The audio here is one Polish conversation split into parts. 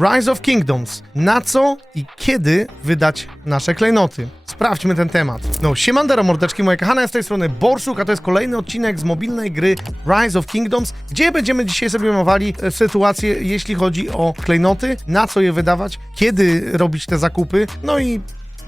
Rise of Kingdoms. Na co i kiedy wydać nasze klejnoty? Sprawdźmy ten temat. No, siemandero mordeczki moje kochane, z tej strony Borsuk, a to jest kolejny odcinek z mobilnej gry Rise of Kingdoms, gdzie będziemy dzisiaj sobie omawiali e, sytuację, jeśli chodzi o klejnoty, na co je wydawać, kiedy robić te zakupy, no i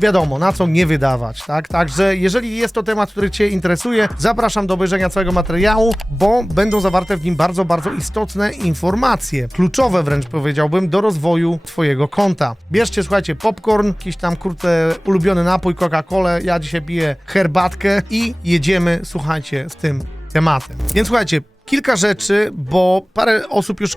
wiadomo, na co nie wydawać, tak? Także jeżeli jest to temat, który Cię interesuje, zapraszam do obejrzenia całego materiału, bo będą zawarte w nim bardzo, bardzo istotne informacje, kluczowe wręcz powiedziałbym, do rozwoju Twojego konta. Bierzcie, słuchajcie, popcorn, jakiś tam, kurde, ulubiony napój, Coca-Colę, ja dzisiaj piję herbatkę i jedziemy, słuchajcie, z tym tematem. Więc słuchajcie, kilka rzeczy, bo parę osób już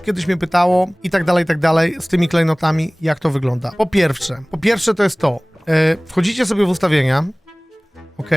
kiedyś mnie pytało i tak dalej, i tak dalej, z tymi klejnotami, jak to wygląda. Po pierwsze, po pierwsze to jest to, wchodzicie sobie w ustawienia, ok,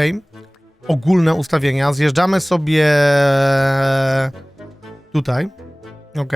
ogólne ustawienia, zjeżdżamy sobie tutaj, ok,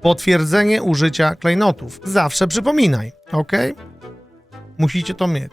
potwierdzenie użycia klejnotów. Zawsze przypominaj, ok, musicie to mieć.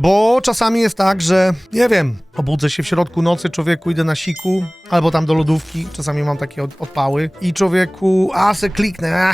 Bo czasami jest tak, że nie wiem, obudzę się w środku nocy, człowieku idę na siku, albo tam do lodówki, czasami mam takie od, odpały i człowieku, a se kliknę,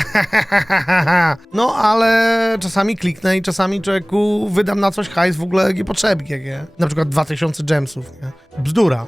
no ale czasami kliknę i czasami człowieku wydam na coś hajs w ogóle niepotrzebnie, nie? Na przykład 2000 gemsów, nie? Bzdura.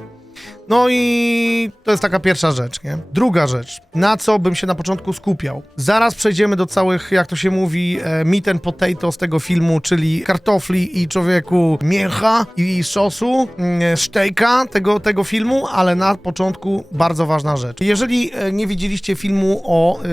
No i to jest taka pierwsza rzecz, nie? Druga rzecz, na co bym się na początku skupiał. Zaraz przejdziemy do całych, jak to się mówi, e, meat and potato z tego filmu, czyli kartofli i człowieku mięcha i sosu, mm, sztejka tego, tego filmu, ale na początku bardzo ważna rzecz. Jeżeli e, nie widzieliście filmu o, e,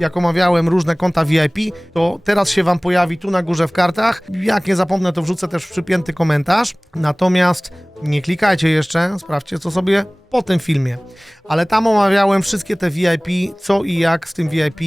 jak omawiałem, różne konta VIP, to teraz się wam pojawi tu na górze w kartach. Jak nie zapomnę, to wrzucę też w przypięty komentarz. Natomiast nie klikajcie jeszcze, sprawdźcie co sobie po tym filmie. Ale tam omawiałem wszystkie te VIP, co i jak z tym VIP.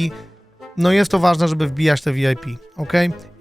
No jest to ważne, żeby wbijać te VIP, ok?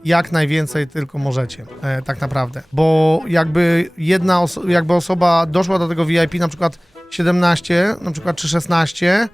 Jak najwięcej tylko możecie, e, tak naprawdę. Bo jakby jedna oso- jakby osoba doszła do tego VIP, na przykład 17, na przykład czy 16,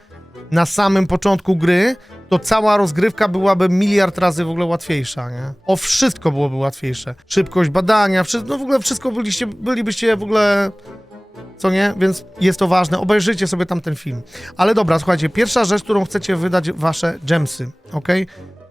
na samym początku gry, to cała rozgrywka byłaby miliard razy w ogóle łatwiejsza, nie? O wszystko byłoby łatwiejsze. Szybkość badania, wszystko, no w ogóle wszystko byliście, bylibyście w ogóle co nie? Więc jest to ważne. Obejrzyjcie sobie tam ten film. Ale dobra, słuchajcie, pierwsza rzecz, którą chcecie wydać wasze gemsy, ok?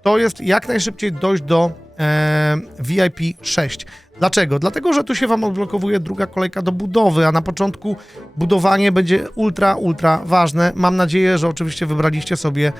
To jest jak najszybciej dojść do e, VIP 6. Dlaczego? Dlatego, że tu się wam odblokowuje druga kolejka do budowy, a na początku budowanie będzie ultra, ultra ważne. Mam nadzieję, że oczywiście wybraliście sobie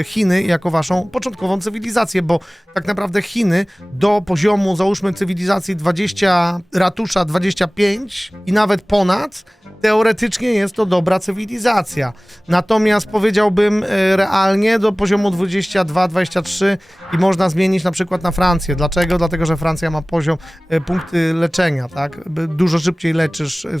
e, Chiny jako waszą początkową cywilizację, bo tak naprawdę Chiny do poziomu, załóżmy, cywilizacji 20, ratusza 25 i nawet ponad, teoretycznie jest to dobra cywilizacja. Natomiast powiedziałbym e, realnie do poziomu 22-23 i można zmienić na przykład na Francję. Dlaczego? Dlatego, że Francja ma poziom e, punkty leczenia, tak? Dużo szybciej leczysz e,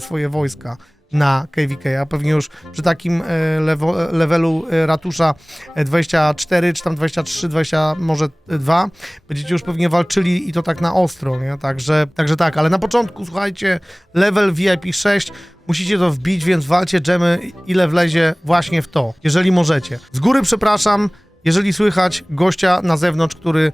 swoje wojska na KVK, a pewnie już przy takim e, lewo, levelu e, ratusza e, 24, czy tam 23, 20, może 2, będziecie już pewnie walczyli i to tak na ostro, nie? Także, także tak, ale na początku, słuchajcie, level VIP 6, musicie to wbić, więc walcie dżemy, ile wlezie właśnie w to, jeżeli możecie. Z góry przepraszam, jeżeli słychać gościa na zewnątrz, który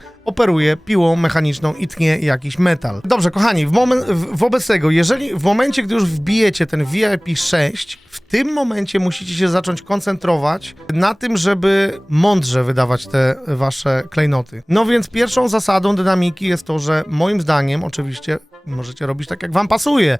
operuje piłą mechaniczną i tnie jakiś metal. Dobrze, kochani, w moment, w, wobec tego, jeżeli w momencie, gdy już wbijecie ten VIP 6, w tym momencie musicie się zacząć koncentrować na tym, żeby mądrze wydawać te wasze klejnoty. No więc pierwszą zasadą dynamiki jest to, że moim zdaniem, oczywiście, możecie robić tak, jak wam pasuje,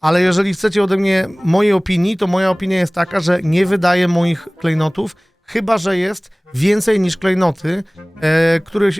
ale jeżeli chcecie ode mnie mojej opinii, to moja opinia jest taka, że nie wydaję moich klejnotów, chyba że jest więcej niż klejnoty, e, który, e,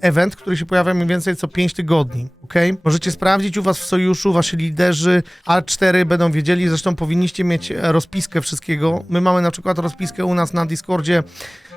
event, który się pojawia mniej więcej co 5 tygodni, ok? Możecie sprawdzić u was w sojuszu, wasi liderzy A4 będą wiedzieli, zresztą powinniście mieć e, rozpiskę wszystkiego. My mamy na przykład rozpiskę u nas na Discordzie,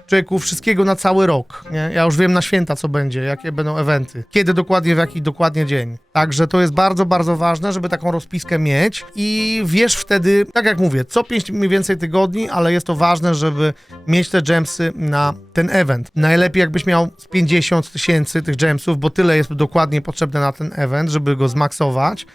człowieku, wszystkiego na cały rok, nie? Ja już wiem na święta, co będzie, jakie będą eventy, kiedy dokładnie, w jaki dokładnie dzień. Także to jest bardzo, bardzo ważne, żeby taką rozpiskę mieć i wiesz wtedy, tak jak mówię, co 5 mniej więcej tygodni, ale jest to ważne, żeby mieć te gemsy na ten event. Najlepiej jakbyś miał z 50 tysięcy tych gemsów, bo tyle jest dokładnie potrzebne na ten event, żeby go zmaksować.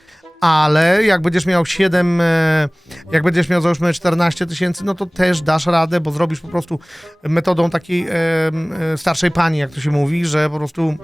Ale jak będziesz miał 7, e, jak będziesz miał załóżmy 14 tysięcy, no to też dasz radę, bo zrobisz po prostu metodą takiej e, e, starszej pani, jak to się mówi, że po prostu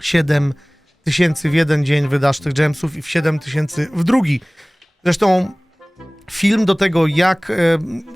7 tysięcy w jeden dzień wydasz tych gemsów i w 7 tysięcy w drugi. Zresztą Film do tego, jak, e,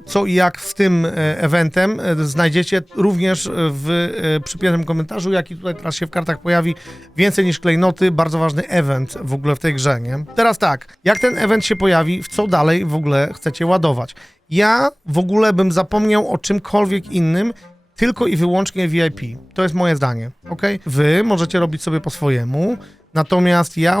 co i jak z tym e, eventem e, znajdziecie również w przypiętym komentarzu, jaki tutaj teraz się w kartach pojawi. Więcej niż klejnoty, bardzo ważny event w ogóle w tej grze, nie? Teraz tak, jak ten event się pojawi, w co dalej w ogóle chcecie ładować? Ja w ogóle bym zapomniał o czymkolwiek innym, tylko i wyłącznie VIP. To jest moje zdanie, ok? Wy możecie robić sobie po swojemu, natomiast ja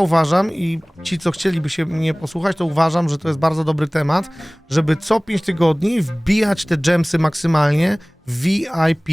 uważam i ci, co chcieliby się mnie posłuchać, to uważam, że to jest bardzo dobry temat, żeby co 5 tygodni wbijać te gemsy maksymalnie VIP.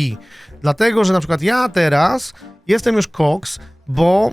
Dlatego, że na przykład ja teraz jestem już koks, bo,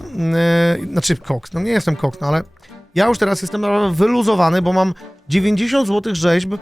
yy, znaczy koks, no nie jestem koks, no ale ja już teraz jestem wyluzowany, bo mam 90 zł rzeźb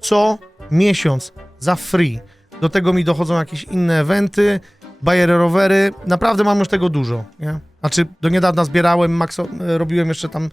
co miesiąc za free. Do tego mi dochodzą jakieś inne eventy, bajery, rowery. Naprawdę mam już tego dużo, nie? Znaczy, do niedawna zbierałem, maxo, e, robiłem jeszcze tam e,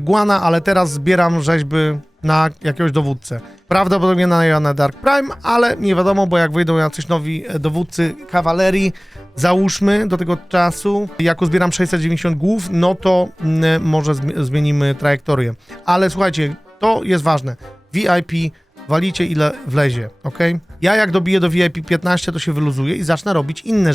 guana, ale teraz zbieram rzeźby na jakiegoś dowódcę. Prawdopodobnie na, na Dark Prime, ale nie wiadomo, bo jak wyjdą jacyś nowi e, dowódcy kawalerii, załóżmy do tego czasu, jak uzbieram 690 głów, no to mm, może zmi- zmienimy trajektorię. Ale słuchajcie, to jest ważne. VIP walicie ile wlezie, ok? Ja jak dobiję do VIP 15, to się wyluzuję i zacznę robić inne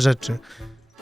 rzeczy.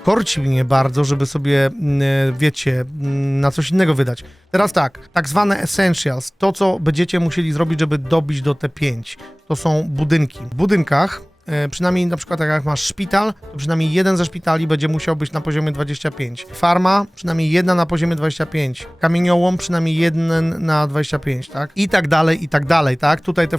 Korci mnie bardzo, żeby sobie, mm, wiecie, mm, na coś innego wydać. Teraz tak, tak zwane essentials, to co będziecie musieli zrobić, żeby dobić do T5, to są budynki. W budynkach, e, przynajmniej na przykład jak masz szpital, to przynajmniej jeden ze szpitali będzie musiał być na poziomie 25. Farma, przynajmniej jedna na poziomie 25. Kamieniołom, przynajmniej jeden na 25, tak? I tak dalej, i tak dalej, tak? Tutaj te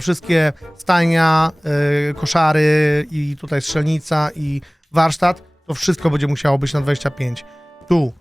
wszystkie stajnia, e, koszary i tutaj strzelnica i warsztat, to wszystko będzie musiało być na 25. Tu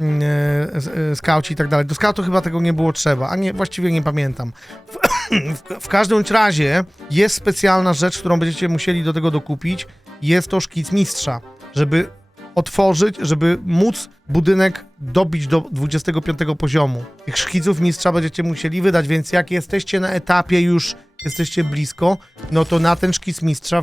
e, skauci i tak dalej. Do skautu chyba tego nie było trzeba, a nie, właściwie nie pamiętam. W, w, w każdym razie jest specjalna rzecz, którą będziecie musieli do tego dokupić. Jest to szkic mistrza, żeby otworzyć, żeby móc budynek dobić do 25 poziomu. Tych szkiców mistrza będziecie musieli wydać, więc jak jesteście na etapie już, jesteście blisko, no to na ten szkic mistrza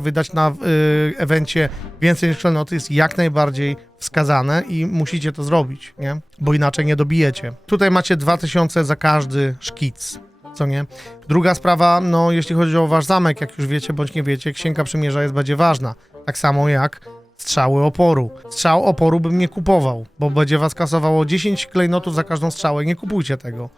wydać na y, evencie więcej niż klenoty jest jak najbardziej wskazane i musicie to zrobić, nie? Bo inaczej nie dobijecie. Tutaj macie 2000 za każdy szkic. Co nie? Druga sprawa, no jeśli chodzi o wasz zamek, jak już wiecie bądź nie wiecie, księga przymierza jest będzie ważna. Tak samo jak strzały oporu. Strzał oporu bym nie kupował, bo będzie was kasowało 10 klejnotów za każdą strzałę. Nie kupujcie tego.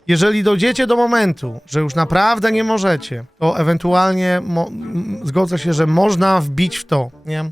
Jeżeli dojdziecie do momentu, że już naprawdę nie możecie, to ewentualnie mo- zgodzę się, że można wbić w to, nie?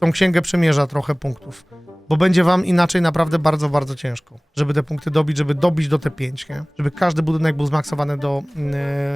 Tą księgę przymierza trochę punktów. Bo będzie wam inaczej naprawdę bardzo, bardzo ciężko, żeby te punkty dobić, żeby dobić do T5, nie? Żeby każdy budynek był zmaksowany do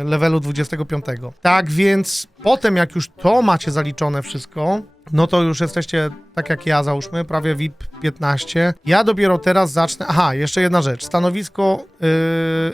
y, levelu 25. Tak więc potem, jak już to macie zaliczone wszystko, no to już jesteście, tak jak ja załóżmy, prawie VIP 15. Ja dopiero teraz zacznę. Aha, jeszcze jedna rzecz. Stanowisko yy,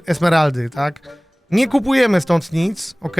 Esmeraldy, tak? Nie kupujemy stąd nic, ok?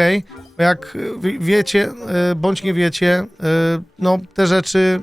Jak y, wi- wiecie, y, bądź nie wiecie, y, no te rzeczy.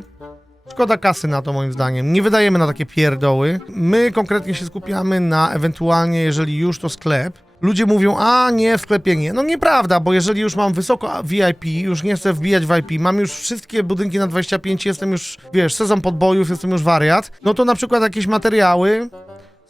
Szkoda kasy na to, moim zdaniem. Nie wydajemy na takie pierdoły. My konkretnie się skupiamy na ewentualnie, jeżeli już to sklep. Ludzie mówią, a nie, w sklepie nie. No nieprawda, bo jeżeli już mam wysoko VIP, już nie chcę wbijać w IP, mam już wszystkie budynki na 25, jestem już, wiesz, sezon podbojów, jestem już wariat, no to na przykład jakieś materiały,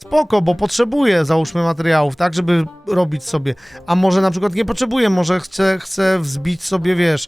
spoko, bo potrzebuję, załóżmy, materiałów, tak, żeby robić sobie. A może na przykład nie potrzebuję, może chcę, chcę wzbić sobie, wiesz,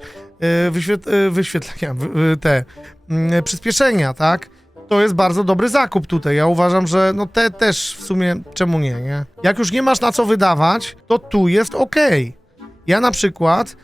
yy, wyświet, yy, wyświetlenia, wy- yy, te yy, przyspieszenia, tak? To jest bardzo dobry zakup tutaj. Ja uważam, że no te też w sumie czemu nie, nie? Jak już nie masz na co wydawać, to tu jest ok. Ja na przykład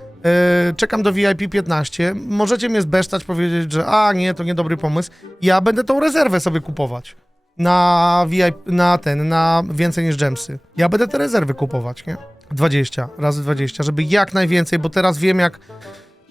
czekam do VIP 15. Możecie mnie zbesztać, powiedzieć, że a nie, to niedobry pomysł. Ja będę tą rezerwę sobie kupować na VIP, na ten, na więcej niż gemsy. Ja będę te rezerwy kupować, nie? 20 razy 20, żeby jak najwięcej, bo teraz wiem jak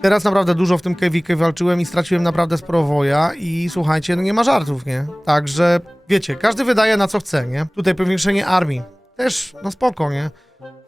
Teraz naprawdę dużo w tym KVK walczyłem i straciłem naprawdę sporo woja i słuchajcie, no nie ma żartów, nie? Także, wiecie, każdy wydaje na co chce, nie? Tutaj powiększenie armii. Też, no spoko, nie?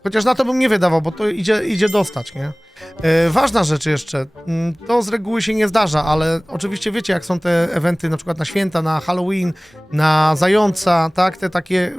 Chociaż na to bym nie wydawał, bo to idzie, idzie dostać, nie? E, ważna rzecz jeszcze, mm, to z reguły się nie zdarza, ale oczywiście wiecie, jak są te eventy na przykład na święta, na Halloween, na zająca, tak? Te takie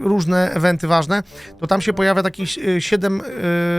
różne eventy ważne, to tam się pojawia taki y, 7,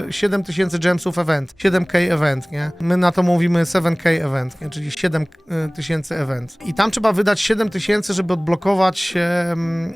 y, 7000 gemsów event, 7k event, nie? My na to mówimy 7k event, nie? czyli 7000 event. I tam trzeba wydać 7000, żeby odblokować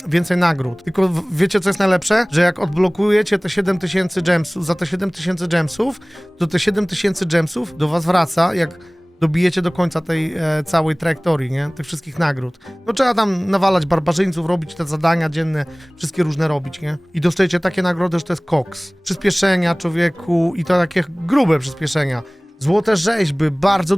więcej nagród. Tylko wiecie, co jest najlepsze? Że jak odblokujecie te 7000 gemsów, za te 7000 gemsów, to te 7000 gemsów do was wraca, jak dobijecie do końca tej e, całej trajektorii, nie? Tych wszystkich nagród. No trzeba tam nawalać barbarzyńców, robić te zadania dzienne, wszystkie różne robić, nie? I dostajecie takie nagrody, że to jest koks. Przyspieszenia człowieku i to takie grube przyspieszenia. Złote rzeźby, bardzo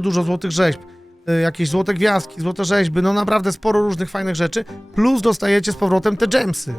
dużo złotych rzeźb. y, Jakieś złote gwiazdki, złote rzeźby, no naprawdę sporo różnych fajnych rzeczy. Plus dostajecie z powrotem te gemsy.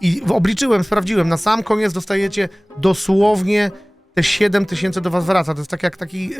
I obliczyłem, sprawdziłem, na sam koniec dostajecie dosłownie te 7 tysięcy do was wraca. To jest tak jak taki y,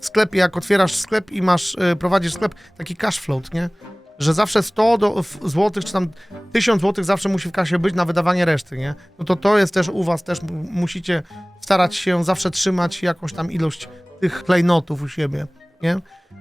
w sklepie, jak otwierasz sklep i masz, y, prowadzisz sklep, taki cash float, nie? Że zawsze 100 do, w- złotych, czy tam 1000 złotych zawsze musi w kasie być na wydawanie reszty, nie? No to to jest też u was, też musicie starać się zawsze trzymać jakąś tam ilość tych klejnotów u siebie, nie?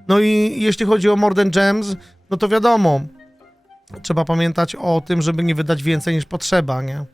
No i jeśli chodzi o Morden Gems, no to wiadomo, trzeba pamiętać o tym, żeby nie wydać więcej niż potrzeba, nie?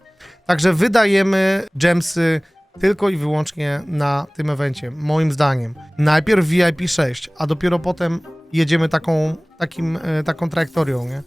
Także wydajemy gemsy tylko i wyłącznie na tym evencie, moim zdaniem. Najpierw VIP 6, a dopiero potem jedziemy taką, takim, e, taką trajektorią, nie?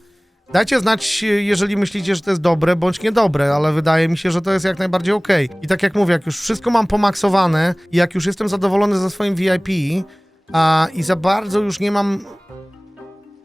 Dajcie znać, jeżeli myślicie, że to jest dobre bądź niedobre, ale wydaje mi się, że to jest jak najbardziej okej. I tak jak mówię, jak już wszystko mam pomaksowane i jak już jestem zadowolony ze swoim VIP, a i za bardzo już nie mam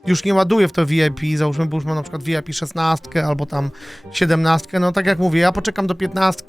już nie ładuję w to VIP, załóżmy, bo już mam na przykład VIP 16 albo tam 17, no tak jak mówię, ja poczekam do 15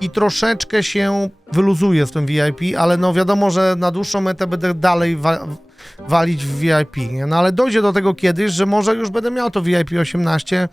i troszeczkę się wyluzuję z tym VIP, ale no wiadomo, że na dłuższą metę będę dalej wa walić w VIP, nie? No ale dojdzie do tego kiedyś, że może już będę miał to VIP 18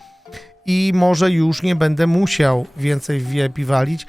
i może już nie będę musiał więcej w VIP walić.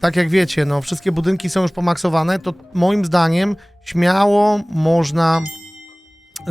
Tak jak wiecie, no wszystkie budynki są już pomaksowane, to moim zdaniem śmiało można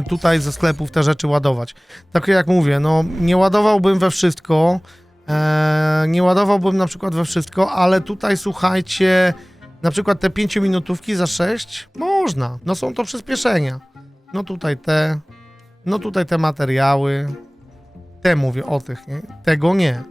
tutaj ze sklepów te rzeczy ładować. Tak jak mówię, no nie ładowałbym we wszystko, e, nie ładowałbym na przykład we wszystko, ale tutaj słuchajcie, na przykład te 5 minutówki za 6 można, no są to przyspieszenia. No tutaj te, no tutaj te materiały, te mówię o tych, nie? Tego nie.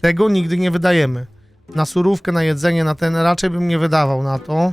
Tego nigdy nie wydajemy. Na surówkę, na jedzenie, na ten raczej bym nie wydawał na to.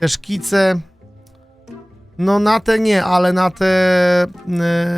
Te szkice, no na te nie, ale na te,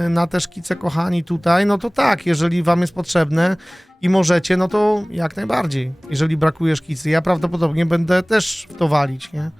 y, na te szkice, kochani, tutaj, no to tak, jeżeli wam jest potrzebne i możecie, no to jak najbardziej. Jeżeli brakuje szkicy, ja prawdopodobnie będę też w to walić, nie?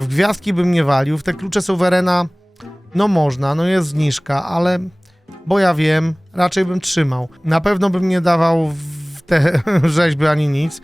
W gwiazdki bym nie walił, w te klucze suwerena, no można, no jest zniżka, ale, bo ja wiem, raczej bym trzymał. Na pewno bym nie dawał w te rzeźby ani nic,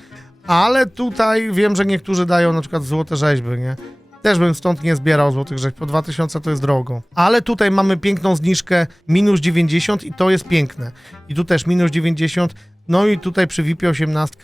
ale tutaj wiem, że niektórzy dają na przykład złote rzeźby, nie? Też bym stąd nie zbierał złotych rzeźb, po 2000 to jest drogo. Ale tutaj mamy piękną zniżkę minus 90 i to jest piękne. I tu też minus 90, no i tutaj przy VIP 18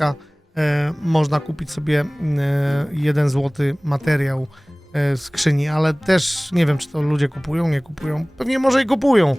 e, można kupić sobie e, jeden złoty materiał e, skrzyni, ale też nie wiem, czy to ludzie kupują, nie kupują. Pewnie może i kupują.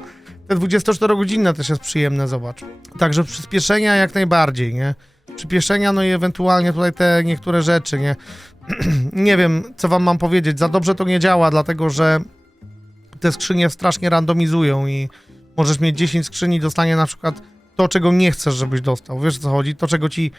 Te 24-godzinne też jest przyjemne, zobacz. Także przyspieszenia jak najbardziej, nie? Przyspieszenia, no i ewentualnie tutaj te niektóre rzeczy, nie? nie wiem, co wam mam powiedzieć. Za dobrze to nie działa, dlatego że te skrzynie strasznie randomizują i możesz mieć 10 skrzyni, dostanie na przykład to, czego nie chcesz, żebyś dostał. Wiesz o co chodzi? To, czego ci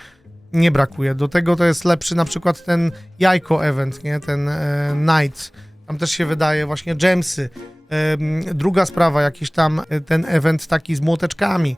nie brakuje. Do tego to jest lepszy na przykład ten jajko event, nie? Ten e, night. Tam też się wydaje właśnie gemsy. Em, druga sprawa, jakiś tam e, ten event taki z młoteczkami.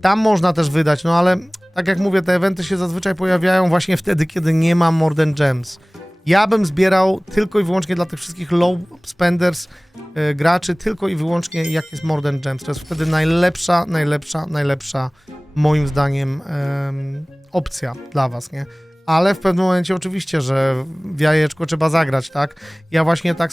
Tam można też wydać, no ale tak jak mówię, te eventy się zazwyczaj pojawiają właśnie wtedy, kiedy nie ma Morden Gems. Ja bym zbierał tylko i wyłącznie dla tych wszystkich low spenders e, graczy, tylko i wyłącznie jak jest Morden Gems. To jest wtedy najlepsza, najlepsza, najlepsza moim zdaniem em, opcja dla was, nie? Ale w pewnym momencie oczywiście, że w jajeczko trzeba zagrać, tak? Ja właśnie tak,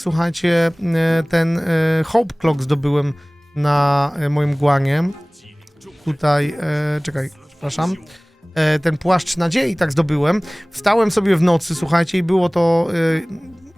słuchajcie, e, ten e, Hope Clock zdobyłem na moim guanie. Tutaj, czekaj, przepraszam. E, ten płaszcz nadziei tak zdobyłem. Wstałem sobie w nocy, słuchajcie, i było to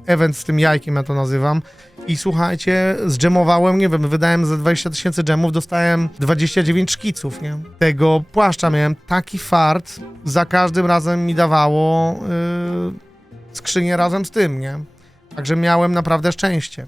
e, event z tym jajkiem, ja to nazywam. I słuchajcie, zdżemowałem, nie wiem, wydałem za 20 tysięcy dżemów, dostałem 29 szkiców, nie? Tego płaszcza miałem taki fart, za każdym razem mi dawało y, skrzynię razem z tym, nie? Także miałem naprawdę szczęście.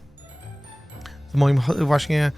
Z moim właśnie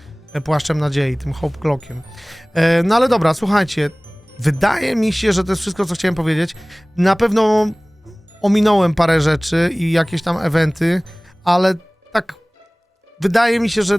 płaszczem nadziei, tym Hope Clockiem. No ale dobra, słuchajcie, wydaje mi się, że to jest wszystko, co chciałem powiedzieć. Na pewno ominąłem parę rzeczy i jakieś tam eventy, ale tak wydaje mi się, że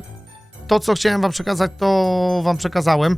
to, co chciałem wam przekazać, to wam przekazałem.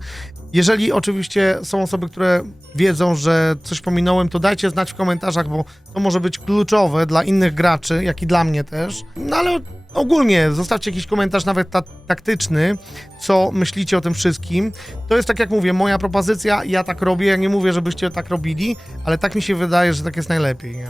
Jeżeli oczywiście są osoby, które wiedzą, że coś pominąłem, to dajcie znać w komentarzach, bo to może być kluczowe dla innych graczy, jak i dla mnie też. No ale ogólnie zostawcie jakiś komentarz, nawet ta taktyczny, co myślicie o tym wszystkim. To jest tak jak mówię, moja propozycja, ja tak robię, ja nie mówię, żebyście tak robili, ale tak mi się wydaje, że tak jest najlepiej, nie?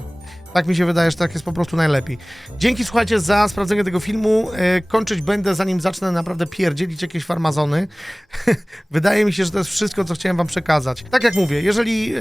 Tak mi się wydaje, że tak jest po prostu najlepiej. Dzięki, słuchajcie, za sprawdzenie tego filmu. E, kończyć będę, zanim zacznę naprawdę pierdzielić jakieś farmazony. wydaje mi się, że to jest wszystko, co chciałem wam przekazać. Tak jak mówię, jeżeli e,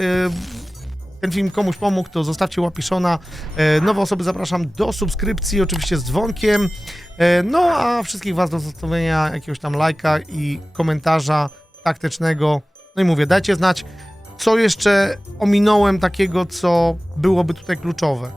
ten film komuś pomógł, to zostawcie łapiszona. E, nowe osoby zapraszam do subskrypcji, oczywiście z dzwonkiem. No a wszystkich was do zostawienia jakiegoś tam lajka i komentarza taktycznego. No i mówię, dajcie znać, co jeszcze ominąłem takiego, co byłoby tutaj kluczowe.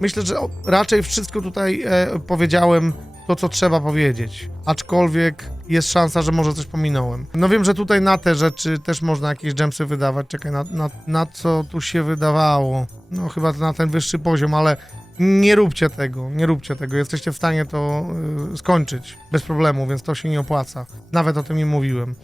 Myślę, że raczej wszystko tutaj e, powiedziałem to, co trzeba powiedzieć. Aczkolwiek jest szansa, że może coś pominąłem. No wiem, że tutaj na te rzeczy też można jakieś gemsy wydawać. Czekaj, na, na, na co tu się wydawało? No chyba na ten wyższy poziom, ale nie róbcie tego, nie róbcie tego. Jesteście w stanie to y, skończyć bez problemu, więc to się nie opłaca. Nawet o tym nie mówiłem.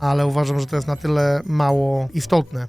Ale uważam, że to jest na tyle mało istotne.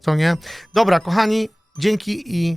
Co nie? Dobra, kochani, dzięki i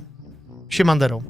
siemandero.